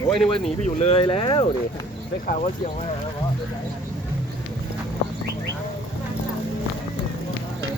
โอ้ยนี่ว่าหนีไปอยู่เลยแล้วนี่ได้ข่าวว่าเชียวมาหาเพราะ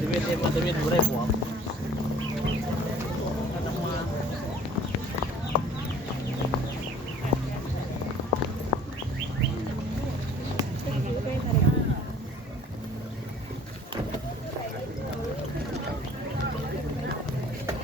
เวนเอ็มมันจะมีอยู่ได้หัว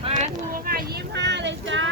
มาทูค่ะยี่ห้าเลยจ้า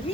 เอ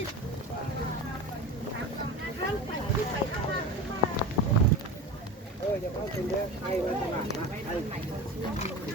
อจะเข้ากินเยอะไอ้มาตลาดนะไอ้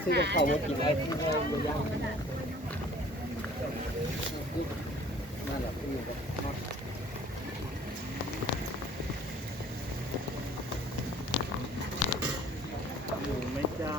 ซื้อกับเขาวมากินไอ้ที่เราย่างนั่นแหละที่อยู่กับ อยู่ไหมจ้า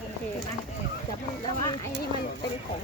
โอเคนะจับแล้วว่าไอ้นี่มันเป็นของ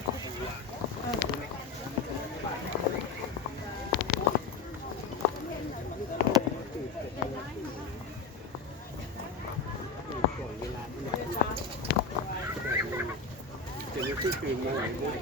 เดี๋ยวที่ตื่นมาไหนด้วย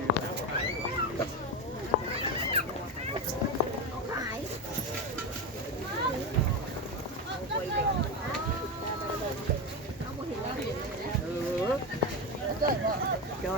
ข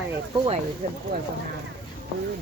าย กล้วยเพิ่นป่วยประมาณพื้น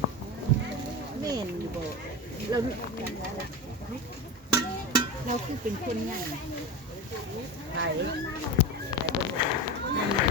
เม่นอยู่บ่เราเราคือเป็นคนง่ายไผไผคนง่าย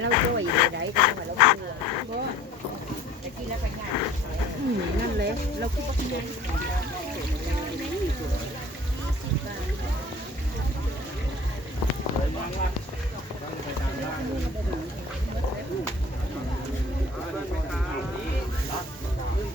เราจ้อยอยู่ไหนกันว่าเรากลัวบ่ตะกี้แล้วไปง่ายอืมนั่นแหละเราคือบ่ง่าย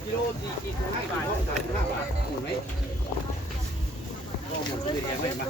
กิโลสี่กิโลห้าบาทสามสิบห้าบาทหมดไหมก็หมดเลยยังไม่มา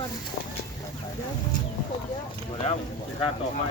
หมดแล้วสิค่าต่อไป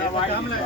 ระไว้เลย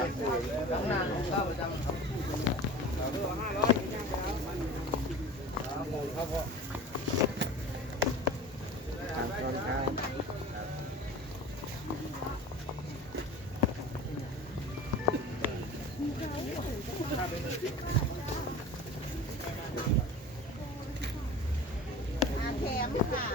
มาแถมค่ะ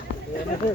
จ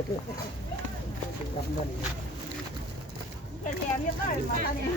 ะแถมยังไงมาเนี่ย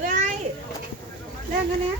ได้เรื่องกันเนี้ย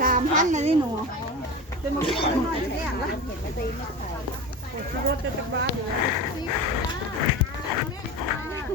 สามพันนะนี่หนูจะมาพูดหน่อยแค่ละรถจะจะบ้าอยู่ บาทก็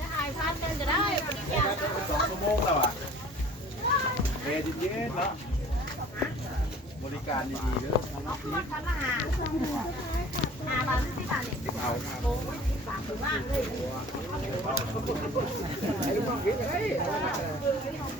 จะอายพันหนึ่งก็ได้สองชั่วโมงแล้วอะเย็นเย็นเนาะบริการดีๆเด้อหาบาทสิบบาทเนี่ยเอาไอ้ลูกน้องกินไอ้ดอก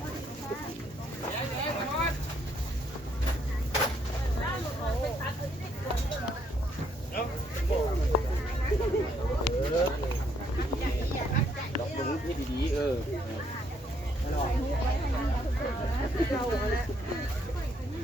ห นูที่ดีๆเออ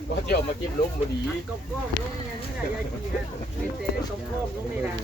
ก็เที่ยวมากินลูกมาดีก้มก้มลงนี่นี่แหละยายจีนะมีแต่ก้มก้มลงนี่แหละ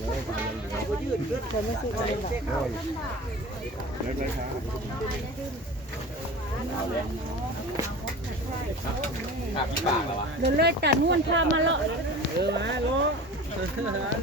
เขายืดขึ้นคนไม่สู้อะไรเด็กเอาขาพี่ปากแล้ววะเดินเลือดกันม่วนพามาเลาะเออมาโล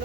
โล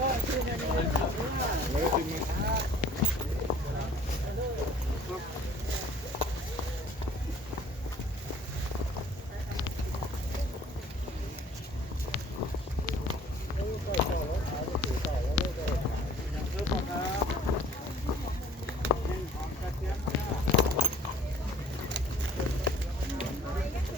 น้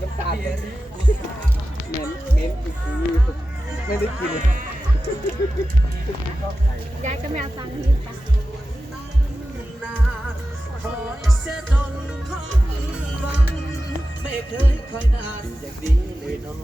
น้ำตาลเหม็นเหม็นอีกทีไม่ได้กินยายก็ไม่เอาตังค์นี้ไปไม่เคยคอยนานอย่างนี้เลยน้อง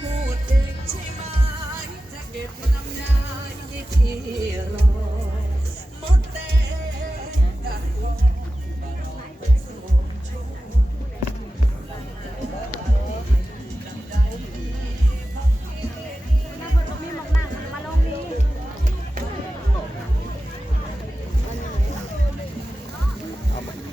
พูดเองใช่ไหมจะเก็บน้ำยาที่รอหมดแดงกัน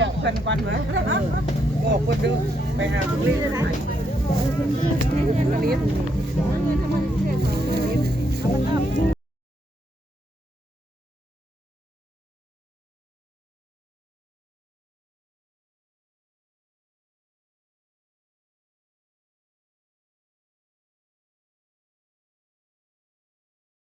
บอกกันวันเหรอบอกคนดูไปหาบุรีเลยนะบุรี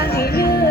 Anh.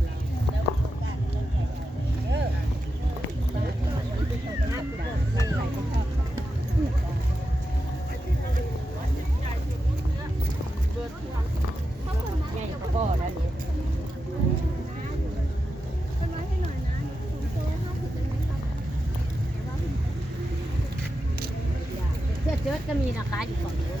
จะมีนะคะอยู่ฝั่งนู้น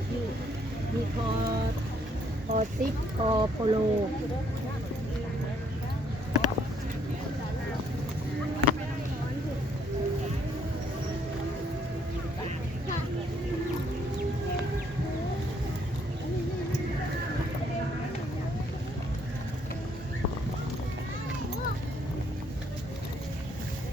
นเงมีคอคอซิปคอโปโล